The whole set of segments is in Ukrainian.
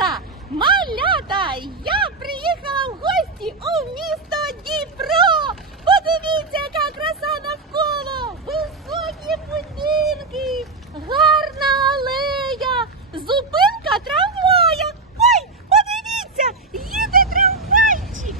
Жужа! Малята! Я приїхала в гості у місто Дніпро! Подивіться, яка краса навколо! Високі будинки, гарна алея, зупинка трамвая. Ой, подивіться, їде трамвайчик.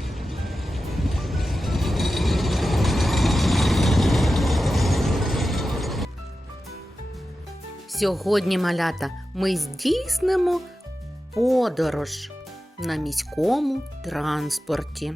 Сьогодні, малята, ми здійснимо подорож на міському транспорті.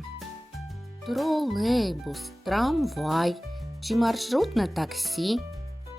Тролейбус, трамвай чи маршрутне таксі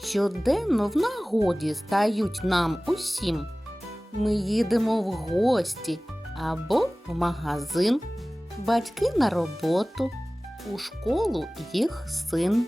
щоденно в нагоді стають нам усім. Ми їдемо в гості або в магазин, батьки на роботу, у школу їх син.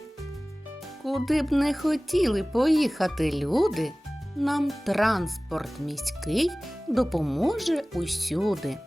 Куди б не хотіли поїхати люди, нам транспорт міський допоможе усюди.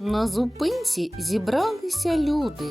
На зупинці зібралися люди,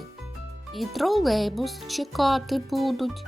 і тролейбус чекати будуть,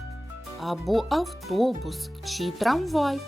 або автобус чи трамвай.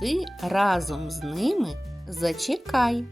Ти разом з ними зачекай.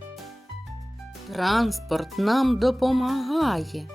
Транспорт нам допомагає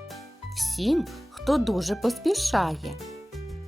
всім, хто дуже поспішає.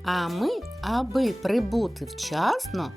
А ми, аби прибути вчасно,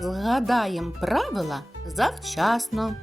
згадаємо правила завчасно.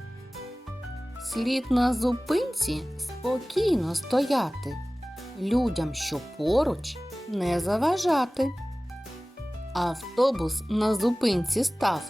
Слід на зупинці спокійно стояти, людям, що поруч, не заважати. Автобус на зупинці став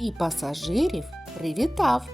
і пасажирів привітав.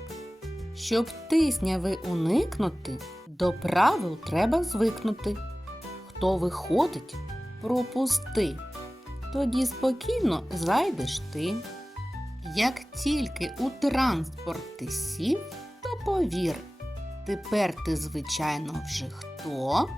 Щоб тисняви уникнути, до правил треба звикнути. Хто виходить, пропусти. Тоді спокійно зайдеш ти. Як тільки у транспорт ти сів, то повір, тепер ти, звичайно, вже хто?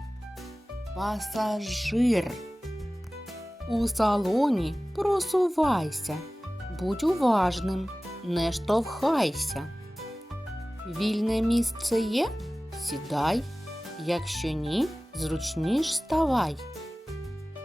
Пасажир. У салоні просувайся, будь уважним, не штовхайся. Вільне місце є? Сідай, якщо ні, зручніш ставай.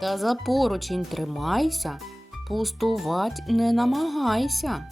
Та за поручень тримайся, пустувать не намагайся.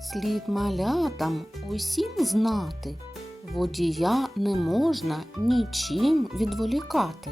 Слід малятам усім знати, водія не можна нічим відволікати.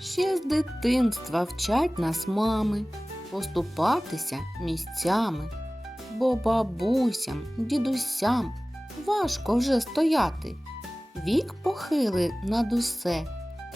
Ще з дитинства вчать нас мами поступатися місцями, бо бабусям, дідусям важко вже стояти. Вік похили над усе,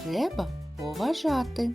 треба поважати.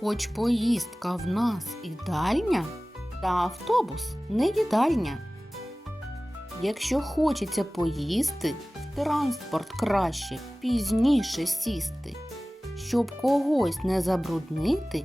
Хоч поїздка в нас і дальня, та автобус не їдальня. Якщо хочеться поїсти, в транспорт краще пізніше сісти, щоб когось не забруднити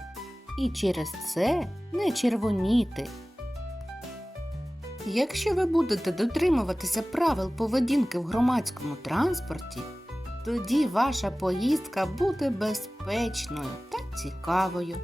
і через це не червоніти. Якщо ви будете дотримуватися правил поведінки в громадському транспорті, тоді ваша поїздка буде безпечною та цікавою.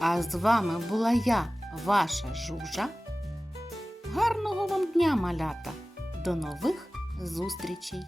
А з вами була я, ваша жужа. Гарного вам дня, малята! До нових зустрічей!